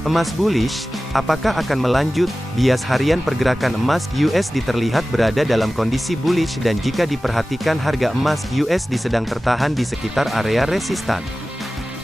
Emas bullish, apakah akan melanjut? Bias harian pergerakan emas USD terlihat berada dalam kondisi bullish dan jika diperhatikan harga emas USD sedang tertahan di sekitar area resistan.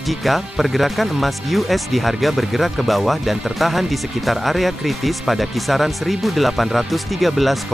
Jika pergerakan emas US di harga bergerak ke bawah dan tertahan di sekitar area kritis pada kisaran 1813,08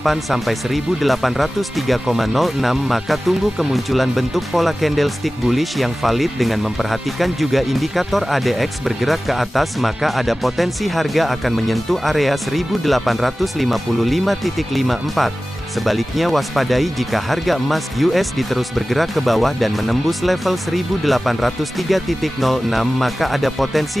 sampai 1803,06 maka tunggu kemunculan bentuk pola candlestick bullish yang valid dengan memperhatikan juga indikator ADX bergerak ke atas maka ada potensi harga akan menyentuh area 1855.54. Sebaliknya waspadai jika harga emas US diterus bergerak ke bawah dan menembus level 1803.06 maka ada potensi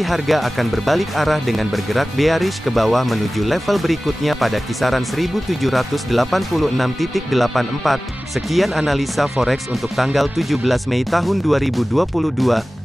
harga akan berbalik arah dengan bergerak bearish ke bawah menuju level berikutnya pada kisaran 1786.84. Sekian analisa forex untuk tanggal 17 Mei tahun 2022.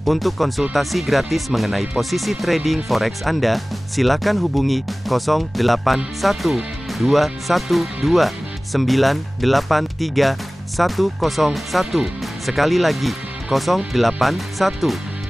Untuk konsultasi gratis mengenai posisi trading forex Anda, silakan hubungi 081212 983 101. Sekali lagi, 081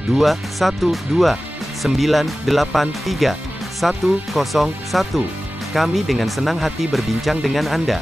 212 983 101. Kami dengan senang hati berbincang dengan Anda.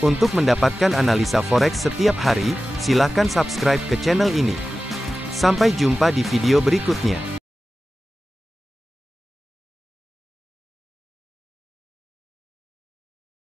Untuk mendapatkan analisa forex setiap hari, silakan subscribe ke channel ini. Sampai jumpa di video berikutnya.